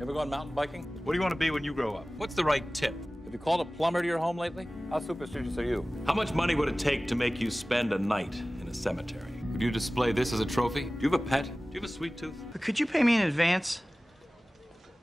Ever gone mountain biking? What do you want to be when you grow up? What's the right tip? Have you called a plumber to your home lately? How superstitious are you? How much money would it take to make you spend a night in a cemetery? Would you display this as a trophy? Do you have a pet? Do you have a sweet tooth? But Could you pay me in advance?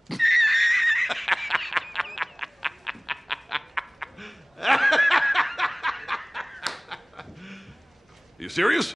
You serious?